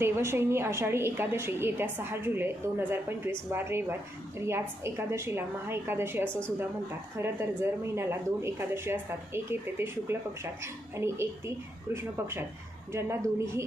देवशैनी आषाढी एकादशी येत्या सहा जुलै दोन हजार पंचवीस वार रविवार. तर याच एकादशीला महाएकादशी असं सुद्धा म्हणतात. खरं तर जर महिन्याला दोन एकादशी असतात एक येते ते शुक्ल पक्षात आणि एक ती कृष्ण पक्षात. ज्यांना दोन्हीही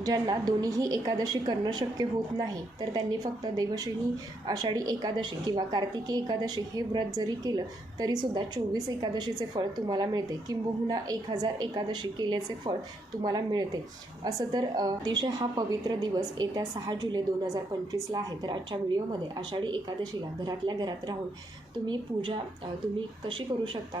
ज्यांना दोन्हीही एकादशी करणं शक्य होत नाही तर त्यांनी फक्त देवशिनी आषाढी एकादशी किंवा कार्तिकी एकादशी हे व्रत जरी केलं तरीसुद्धा चोवीस एकादशीचे फळ तुम्हाला मिळते. किंबहुना एक हजार एकादशी केल्याचे फळ तुम्हाला मिळते. असं तर अतिशय हा पवित्र दिवस येत्या सहा जुलै दोन हजार पंचवीसला आहे. तर आजच्या व्हिडिओमध्ये आषाढी एकादशीला घरातल्या घरात राहून तुम्ही पूजा तुम्ही कशी करू शकता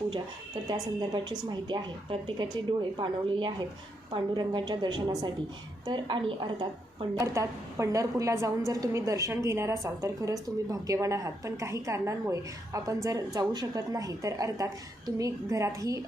पूजा? तर त्या संदर्भाचीच माहिती आहे. प्रत्येकाचे डोळे पाणवलेले आहेत. पांडुरंगांच्या दर्शनासाठी. तर आणि अर्थात पंढ अर्थात पंढरपूरला जाऊन जर तुम्ही दर्शन घेणार असाल तर खरंच तुम्ही भाग्यवान आहात. पण काही कारणांमुळे आपण जर जाऊ शकत नाही तर अर्थात तुम्ही घरातही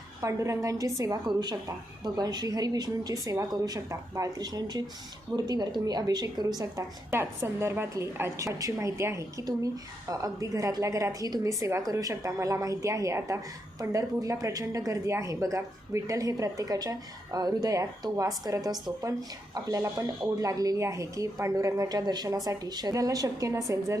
पांडुरंगांची सेवा करू शकता. भगवान श्रीहरी विष्णूंची सेवा करू शकता. बाळकृष्णांची मूर्तीवर तुम्ही अभिषेक करू शकता. त्याच संदर्भातली आजची आजची माहिती आहे की तुम्ही अगदी घरातल्या घरातही तुम्ही सेवा करू शकता. मला माहिती आहे आता पंढरपूरला प्रचंड गर्दी आहे. बघा विठ्ठल हे प्रत्येकाच्या हृदयात तो वास करत असतो. पण आपल्याला पण ओढ लागलेली आहे की पांडुरंगाच्या दर्शनासाठी शरीराला शक्य नसेल. जर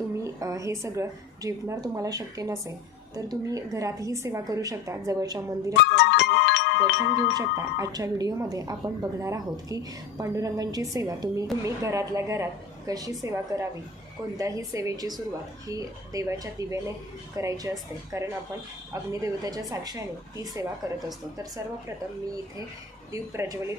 तुम्ही हे सगळं झेपणार तुम्हाला शक्य नसेल. तर तुम्ही घरातही सेवा करू शकता जवळच्या मंदिरात जाऊन तुम्ही दर्शन घेऊ शकता. आजच्या व्हिडिओमध्ये आपण बघणार आहोत की पांडुरंगांची सेवा तुम्ही तुम्ही घरातल्या घरात कशी सेवा करावी? कोणत्याही सेवेची सुरुवात ही देवाच्या दिव्याने करायची असते. कारण आपण अग्निदेवतेच्या साक्षाने ती सेवा करत असतो. तर सर्वप्रथम मी इथे दीप प्रज्वलित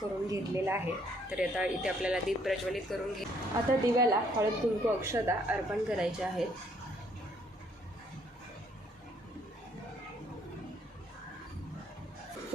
करून घेतलेला आहे. तर आता इथे आपल्याला दीप प्रज्वलित करून घे आता दिव्याला हळद कुंकू अक्षदा अर्पण करायचे आहेत.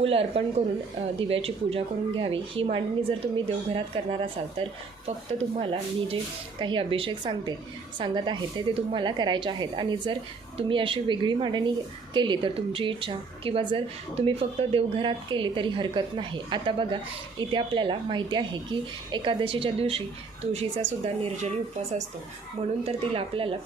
फूल अर्पण करून दिव्याची पूजा करून घ्यावी. ही मांडणी जर तुम्ही देवघरात करणार असाल तर फक्त तुम्हाला मी जे काही अभिषेक सांगते सांगत आहे ते ते तुम्हाला करायचे आहेत. आणि जर तुम्ही अशी वेगळी मांडणी केली तर तुमची इच्छा किंवा जर तुम्ही फक्त देवघरात केली तरी हरकत नाही. आता बघा इथे आपल्याला माहिती आहे की एकादशीच्या दिवशी तुळशीचा सुद्धा निर्जली उपवास असतो. म्हणून तर तिला आपल्याला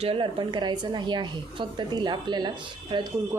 जल अर्पण करायचं नाही आहे. फक्त तिला आपल्याला हळद कुंकू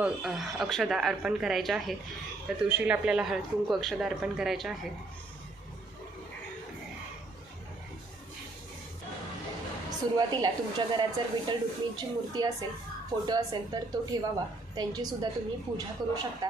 अक्षदा अर्पण करायच्या आहेत. तर तुळशीला आपल्याला हळद कुंकू अक्षदा अर्पण करायच्या आहेत. सुरुवातीला तुमच्या घरात जर विठ्ठल रुक्मिणीची मूर्ती असेल फोटो असेल तर तो ठेवावा. त्यांची सुद्धा तुम्ही पूजा करू शकता.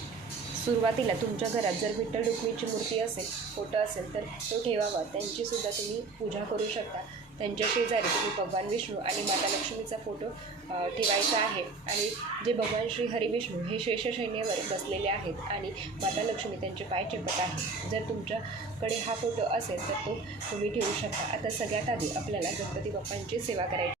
सुरुवातीला तुमच्या घरात जर विठ्ठल रुक्मिणीची मूर्ती असेल फोटो असेल तर तो ठेवावा. त्यांची सुद्धा तुम्ही पूजा करू शकता. त्यांच्या शेजारी तुम्ही भगवान विष्णू आणि माता लक्ष्मीचा फोटो ठेवायचा आहे. आणि जे भगवान श्री हरिविष्णू हे शेषसैन्यावर बसलेले आहेत आणि माता लक्ष्मी त्यांचे पाय चेपत आहे. जर तुमच्याकडे हा फोटो असेल तर तो तुम्ही ठेवू शकता. आता सगळ्यात आधी आपल्याला गणपती बाप्पांची सेवा करायची.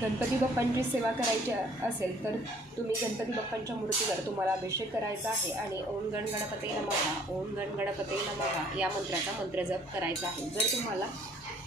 गणपती बाप्पांची सेवा करायची असेल तर तुम्ही गणपती बाप्पांच्या मूर्तीवर तुम्हाला अभिषेक करायचा आहे आणि ओम गण गणपती नमहा ओम गण गणपती नमहा या मंत्राचा मंत्र जप करायचा आहे. जर तुम्हाला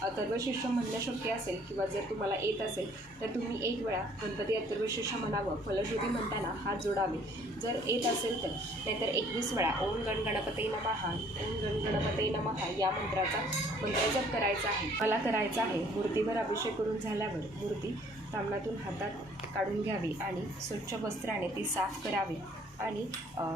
अथर्वशिष्य म्हणणं शक्य असेल किंवा जर तुम्हाला येत असेल तर तुम्ही एक वेळा गणपती अथर्वशिष्य म्हणावं. फलश्रुती म्हणताना हात जोडावे. जर येत असेल तर नाहीतर एकवीस वेळा ओम गण गणपती नमहा ओम गण गणपती नमहा या मंत्राचा मंत्रजप करायचा आहे. मला करायचा आहे. मूर्तीवर अभिषेक करून झाल्यावर मूर्ती तांबणातून हातात काढून घ्यावी आणि स्वच्छ वस्त्राने ती साफ करावी. आणि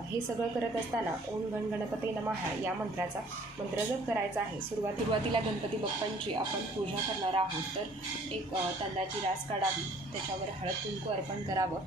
हे सगळं करत असताना ओम गण गणपती नमहा या मंत्राचा मंत्र जप करायचा आहे. सुरुवात सुरुवातीला गणपती बाप्पांची आपण पूजा करणार आहोत. तर एक तांदळाची रास काढावी त्याच्यावर हळद कुंकू अर्पण करावं.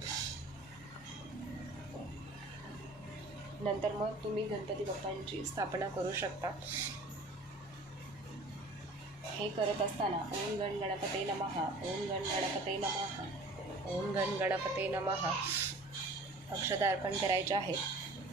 नंतर मग तुम्ही गणपती बाप्पांची स्थापना करू शकता. हे करत असताना ओम गण गणपते नमहा ओम गण गणपते नमहा ओम गण गणपते नमहा अक्षता अर्पण करायचे आहेत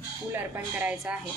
फूल अर्पण करायचं आहे.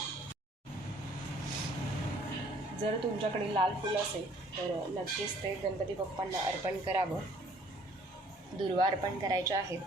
जर तुमच्याकडे लाल फूल असेल तर नक्कीच ते गणपती बाप्पांना अर्पण करावं. दुर्वा अर्पण करायच्या आहेत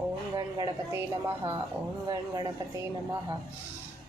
ओम गण गणपते नमहा ओम गण गणपते नमहा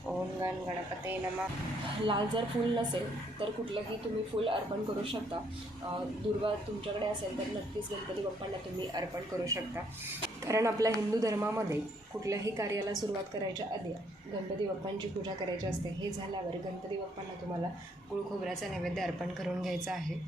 ओम गण गणपते नमः. लाल जर फूल नसेल तर कुठलंही तुम्ही फूल अर्पण करू शकता. दुर्वा तुमच्याकडे असेल तर नक्कीच गणपती बाप्पांना तुम्ही अर्पण करू शकता. कारण आपल्या हिंदू धर्मामध्ये कुठल्याही कार्याला सुरुवात करायच्या आधी गणपती बाप्पांची पूजा करायची असते. हे झाल्यावर गणपती बाप्पांना तुम्हाला गुळ खोबऱ्याचा नैवेद्य अर्पण करून घ्यायचा आहे.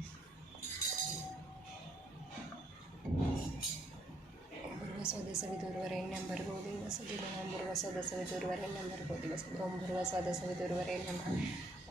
वसवदे सवितुर्वरेण्यं भर्गो देवस्य धीमहि भूर्भुवः सवितुर्वरेण्यं भर्गो देवस्य ओम भूर्भुवः सवितुर्वरेण्यं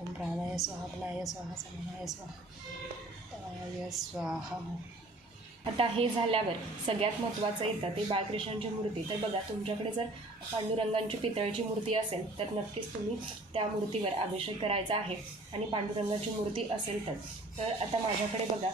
ओम प्राणाय स्वाहा प्राणाय स्वाहा समानाय स्वाहा। तवाय स्वाहा। आता हे झाल्यावर सगळ्यात महत्त्वाचं येतं ते बाळकृष्णांची मूर्ती. तर बघा तुमच्याकडे जर पांडुरंगांची पितळची मूर्ती असेल तर नक्कीच तुम्ही त्या मूर्तीवर अभिषेक करायचा आहे. आणि पांडुरंगाची मूर्ती असेल तर तर आता माझ्याकडे बघा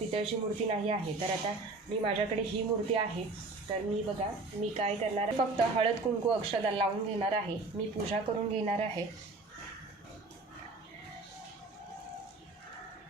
पितळची मूर्ती नाही आहे. तर आता मी माझ्याकडे ही मूर्ती आहे. तर मी बघा मी काय करणार आहे? फक्त हळद कुंकू अक्षदा लावून घेणार आहे. मी पूजा करून घेणार आहे.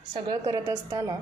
सगळं करत असताना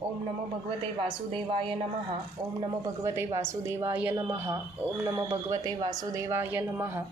ओम नमो भगवते वासुदेवाय नमः. ओम नमो भगवते वासुदेवाय नमः. ओम नमो भगवते वासुदेवाय नमः.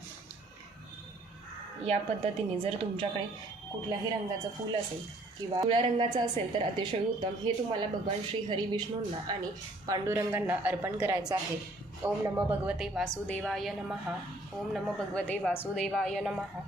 या पद्धतीने जर तुमच्याकडे कुठल्याही रंगाचं फूल असेल किंवा पिवळ्या रंगाचं असेल तर अतिशय उत्तम. हे तुम्हाला भगवान श्री हरी विष्णूंना आणि पांडुरंगांना अर्पण करायचं आहे. ओम नम भगवते वासुदेवाय नमः. ओम नम भगवते वासुदेवाय नमः.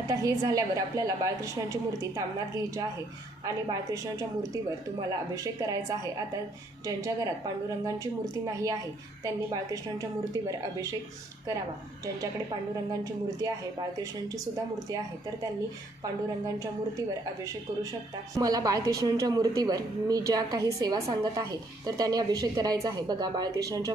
आता हे झाल्यावर आपल्याला बाळकृष्णांची मूर्ती तामणात घ्यायची आहे आणि बाळकृष्णांच्या मूर्तीवर तुम्हाला अभिषेक करायचा आहे. आता ज्यांच्या घरात पांडुरंगांची मूर्ती नाही आहे त्यांनी बाळकृष्णांच्या मूर्तीवर अभिषेक करावा. ज्यांच्याकडे पांडुरंगांची मूर्ती आहे बाळकृष्णांची सुद्धा मूर्ती आहे तर त्यांनी पांडुरंगांच्या मूर्तीवर अभिषेक करू शकता. मला बाळकृष्णांच्या मूर्तीवर मी ज्या काही सेवा सांगत आहे तर त्यांनी अभिषेक करायचा आहे. बघा बाळकृष्णांच्या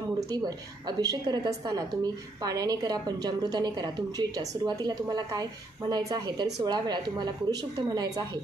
मूर्तीवर अभिषेक करत असताना तुम्ही पाण्याने करा पंचामृताने करा. तुमची इच्छा सुरुवातीला तुम्हाला काय म्हणायचं आहे तर सोळा वेळा तुम्हाला पुरुषोक्त म्हणायचं आहे.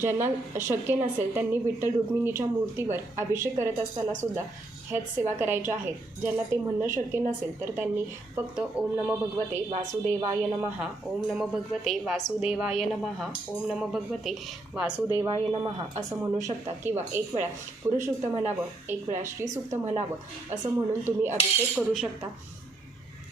ज्यांना शक्य नसेल त्यांनी विठ्ठल रुक्मिणीच्या मूर्तीवर अभिषेक करत असताना सुद्धा ह्याच सेवा करायच्या आहेत. ज्यांना ते म्हणणं शक्य नसेल तर त्यांनी फक्त ओम नम भगवते वासुदेवाय नमहा ओम नम भगवते वासुदेवाय नमहा ओम नम भगवते वासुदेवाय नमहा असं म्हणू शकता. किंवा एक वेळा पुरुषोक्त म्हणावं एक वेळा श्रीसुक्त म्हणावं असं म्हणून तुम्ही अभिषेक करू शकता.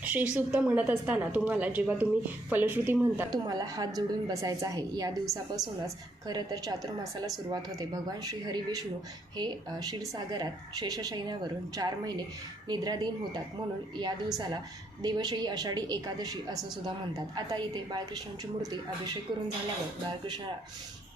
श्रीसूक्त म्हणत असताना तुम्हाला जेव्हा तुम्ही फलश्रुती म्हणता तुम्हाला हात जोडून बसायचा आहे. या दिवसापासूनच खरं तर चातुर्मासाला सुरुवात होते. भगवान श्रीहरी विष्णू हे क्षीरसागरात शेषशयनावरून चार महिने निद्राधीन होतात. म्हणून या दिवसाला देवशयी आषाढी एकादशी असं सुद्धा म्हणतात. आता इथे बाळकृष्णांची मूर्ती अभिषेक करून झाल्यावर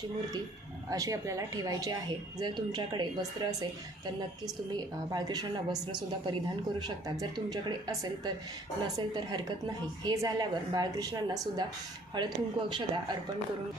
ची मूर्ती अशी आपल्याला ठेवायची आहे. जर तुमच्याकडे वस्त्र असेल तर नक्कीच तुम्ही बाळकृष्णांना वस्त्रसुद्धा परिधान करू शकता. जर तुमच्याकडे असेल तर नसेल तर हरकत नाही. हे झाल्यावर बाळकृष्णांना सुद्धा हळद कुंकू अक्षदा अर्पण करून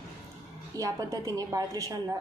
या पद्धतीने बाळकृष्णांना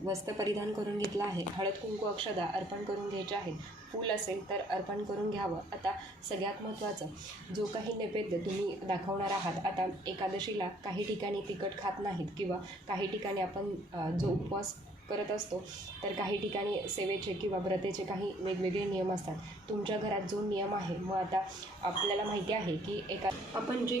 वस्त्र परिधान करून घेतलं आहे. हळद कुंकू अक्षदा अर्पण करून घ्यायचे आहेत. फूल असेल तर अर्पण करून घ्यावं. आता सगळ्यात महत्त्वाचं जो काही नैवेद्य तुम्ही दाखवणार आहात आता एकादशीला काही ठिकाणी तिखट खात नाहीत किंवा काही ठिकाणी आपण जो उपवास करत असतो. तर काही ठिकाणी सेवेचे किंवा व्रतेचे काही वेगवेगळे नियम असतात. तुमच्या घरात जो नियम आहे मग आता आपल्याला माहिती आहे की एका आपण जे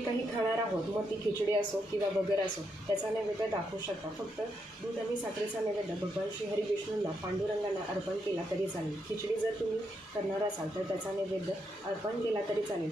काही खाणार आहोत मग ती खिचडी असो किंवा बगर असो त्याचा नैवेद्य दाखवू शकता. फक्त दूध आणि साखरेचा नैवेद्य भगवान श्री हरी विष्णूंना पांडुरंगांना अर्पण केला तरी चालेल. खिचडी जर तुम्ही करणार असाल तर त्याचा नैवेद्य अर्पण केला तरी चालेल.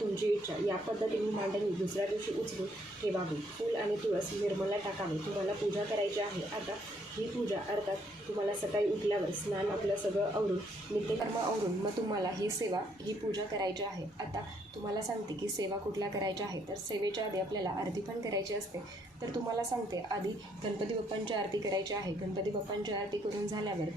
तुमची इच्छा. या पद्धतीने मांडणी दुसऱ्या दिवशी उचलून ठेवावी. फूल आणि तुळस निर्मला टाकावे. तुम्हाला पूजा करायची आहे. आता ही पूजा अर्थात तुम्हाला सकाळी उठल्यावर स्नान आपलं सगळं आवरून नित्यकर्म आवरून मग तुम्हाला ही सेवा ही पूजा करायची आहे. आता तुम्हाला सांगते की सेवा कुठल्या करायच्या आहे. तर सेवेच्या आधी आपल्याला आरती पण करायची असते. तर तुम्हाला सांगते आधी गणपती बाप्पांची आरती करायची आहे. गणपती बाप्पांची आरती करून झाल्यावर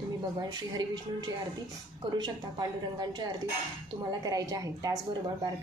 तुम्ही भगवान श्री हरिविष्णूंची आरती करू शकता. पांडुरंगांची आरती तुम्हाला करायची आहे. त्याचबरोबर बार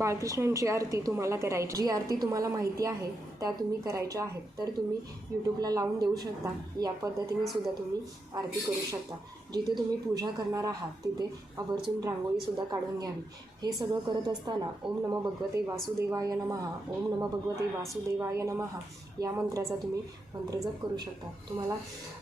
बाळकृष्णांची आरती तुम्हाला करायची जी आरती तुम्हाला माहिती आहे त्या तुम्ही करायच्या आहेत. तर तुम्ही यूट्यूबला लावून देऊ शकता. या पद्धतीने सुद्धा तुम्ही आरती करू शकता. जिथे तुम्ही पूजा करणार आहात तिथे आवर्जून रांगोळीसुद्धा काढून घ्यावी. हे सगळं करत असताना ओम नम भगवते वासुदेवाय नमहा ओम नम भगवते वासुदेवाय नमहा या मंत्राचा तुम्ही मंत्रजप करू शकता. तुम्हाला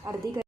आरती कर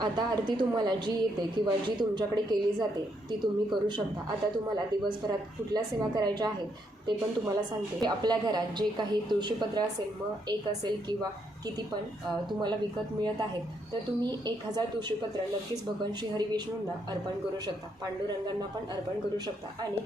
आता आरती तुम्हाला जी येते किंवा जी तुमच्याकडे केली जाते ती तुम्ही करू शकता. आता तुम्हाला दिवसभरात कुठल्या सेवा करायच्या आहेत ते पण तुम्हाला सांगते. आपल्या घरात जे काही तुळशीपत्र असेल मग एक असेल किंवा किती पण तुम्हाला विकत मिळत आहेत तर तुम्ही एक हजार तुळशीपत्र नक्कीच भगवान श्री हरिविष्णूंना अर्पण करू शकता. पांडुरंगांना पण अर्पण करू शकता. आणि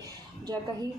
ज्या काही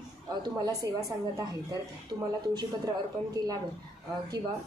तुम्हाला सेवा सांगत आहे तर तुम्हाला तुळशीपत्र अर्पण केल्यावर किंवा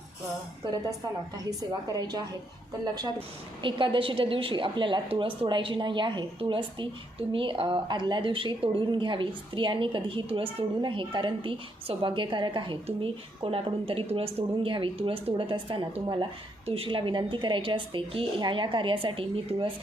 करत असताना काही सेवा करायच्या आहेत तर लक्षात एकादशीच्या दिवशी आपल्याला तुळस तोडायची नाही आहे. तुळस ती तुम्ही आदल्या दिवशी तोडून घ्यावी. स्त्रियांनी कधीही तुळस तोडू नये कारण ती सौभाग्यकारक आहे. तुम्ही कोणाकडून तरी तुळस तोडून घ्यावी. तुळस तोडत असताना तुम्हाला तुळशीला विनंती करायची असते की ह्या या कार्यासाठी मी तुळस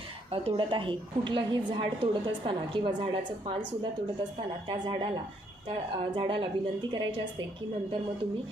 तोडत आहे. कुठलंही झाड तोडत असताना किंवा झाडाचं पानसुद्धा तोडत असताना त्या झाडाला त्या झाडाला विनंती करायची असते की नंतर मग तुम्ही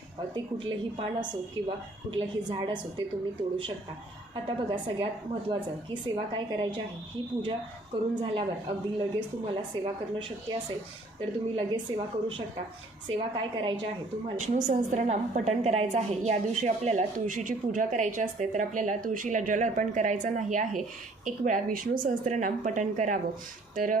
ते कुठलंही पान असो किंवा कुठलंही झाड असो ते तुम्ही तोडू शकता. आता बघा सगळ्यात महत्त्वाचं की सेवा काय करायची आहे? ही पूजा करून झाल्यावर अगदी लगेच तुम्हाला सेवा करणं शक्य असेल तर तुम्ही लगेच सेवा करू शकता. सेवा काय करायची आहे? तुम्हाला विष्णू सहस्त्रनाम पठण करायचं आहे. या दिवशी आपल्याला तुळशीची पूजा करायची असते तर आपल्याला तुळशीला जल अर्पण करायचं नाही आहे. एक वेळा विष्णू सहस्त्रनाम पठण करावं. तर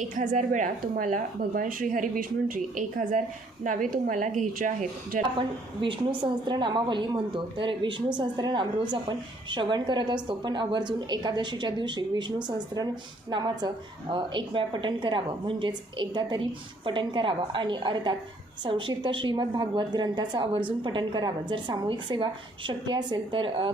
एक हजार वेळा तुम्हाला भगवान श्रीहरी विष्णूंची एक हजार नावे तुम्हाला घ्यायची आहेत. ज्या आपण विष्णू सहस्त्रनामावली म्हणतो तर विष्णू सहस्त्रनाम रोज आपण श्रवण करत असतो पण आवर्जून एकादशीच्या दिवशी विष्णू सहस्त्रनामाचं एक वेळा पठण करावं. म्हणजेच एकदा तरी पठण करावं आणि अर्थात संक्षिप्त श्रीमद भागवत ग्रंथाचं आवर्जून पठण करावं. जर सामूहिक सेवा शक्य असेल तर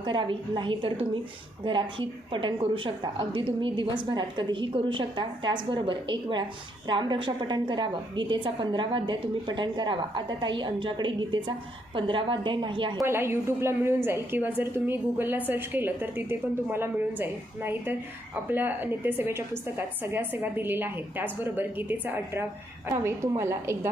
करावी. नाही तर तुम्ही घरातही पठण करू शकता. अगदी तुम्ही दिवसभरात कधीही करू शकता. त्याचबरोबर एक वेळा रामरक्षा पठण करावं. गीतेचा पंधरावा अध्याय तुम्ही पठण करावा. आता ताई आमच्याकडे गीतेचा पंधरावा अध्याय नाही आहे. मला यूट्यूबला मिळून जाईल किंवा जर तुम्ही गुगलला सर्च केलं तर तिथे पण तुम्हाला मिळून जाईल. नाहीतर आपल्या नित्यसेवेच्या पुस्तकात सगळ्या सेवा दिलेल्या आहेत. त्याचबरोबर गीतेचा अठरा अठरावे तुम्हाला एकदा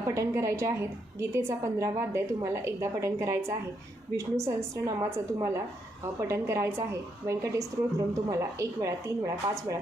पठण करायचे आहे. आहेत. गीतेचा पंधरावा अध्याय तुम्हाला एकदा पठण करायचा आहे. विष्णू सहस्रनामाचं तुम्हाला पठण करायचं आहे. व्यंकटेश स्तोत्रम तुम्हाला एक वेळा तीन वेळा पाच वेळा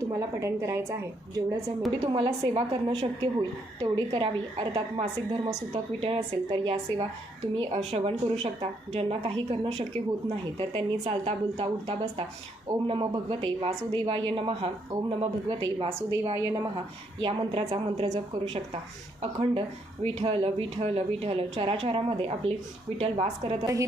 तुम्हाला पठण करायचं आहे. जेवढं जमेल तेवढी तुम्हाला सेवा करणं शक्य होईल तेवढी करावी. अर्थात मासिक धर्मसूतक विटळ असेल तर या सेवा तुम्ही श्रवण करू शकता. ज्यांना काही करणं शक्य होत नाही तर त्यांनी चालता बोलता उठता बसता ओम नम भगवते वासुदेवाय नमहा ओम नम भगवते वासुदेवाय नमहा या मंत्राचा मंत्रजप करू शकता. अखंड विठ्ठल विठ्ठल विठ्ठल चराचरामध्ये आपले विठ्ठल वास करत ही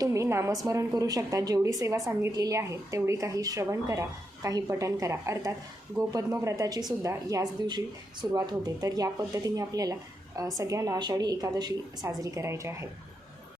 तुम्ही नामस्मरण करू शकता. जेवढी सेवा सांगितलेली आहे तेवढी काही श्रवण करा काही पठण करा. अर्थात गोपद्म व्रताची सुद्धा याच दिवशी सुरुवात होते. तर या पद्धतीने आपल्याला सगळ्यांना आषाढी एकादशी साजरी करायची आहे.